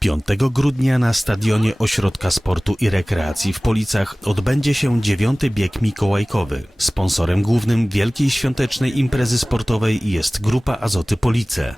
5 grudnia na stadionie Ośrodka Sportu i Rekreacji w Policach odbędzie się dziewiąty bieg mikołajkowy. Sponsorem głównym wielkiej świątecznej imprezy sportowej jest Grupa Azoty Police.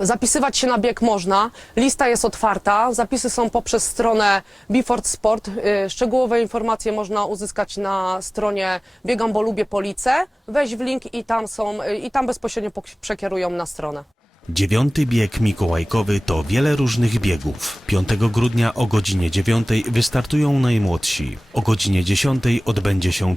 Zapisywać się na bieg można, lista jest otwarta, zapisy są poprzez stronę Beford Sport. Y, Szczegółowe informacje można uzyskać na stronie Biegam, bo lubię Police. Weź w link i tam są, y, i tam bezpośrednio przekierują na stronę. Dziewiąty bieg mikołajkowy to wiele różnych biegów. 5 grudnia o godzinie 9 wystartują najmłodsi. O godzinie 10 odbędzie się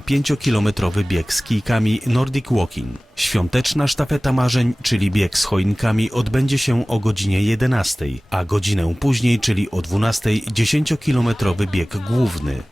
5-kilometrowy bieg z kijkami Nordic Walking. Świąteczna sztafeta marzeń, czyli bieg z choinkami odbędzie się o godzinie 11, a godzinę później, czyli o 12, 10-kilometrowy bieg główny.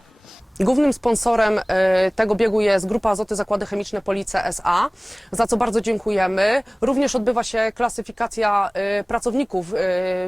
Głównym sponsorem e, tego biegu jest Grupa Azoty Zakłady Chemiczne Police SA, za co bardzo dziękujemy. Również odbywa się klasyfikacja e, pracowników e,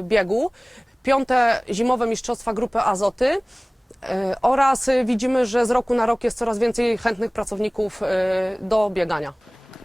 biegu, piąte zimowe mistrzostwa Grupy Azoty oraz widzimy, że z roku na rok jest coraz więcej chętnych pracowników do biegania.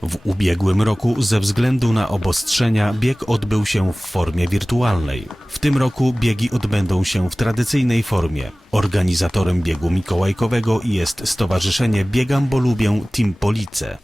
W ubiegłym roku ze względu na obostrzenia bieg odbył się w formie wirtualnej. W tym roku biegi odbędą się w tradycyjnej formie. Organizatorem biegu mikołajkowego jest Stowarzyszenie Biegam, bo lubię Team Police.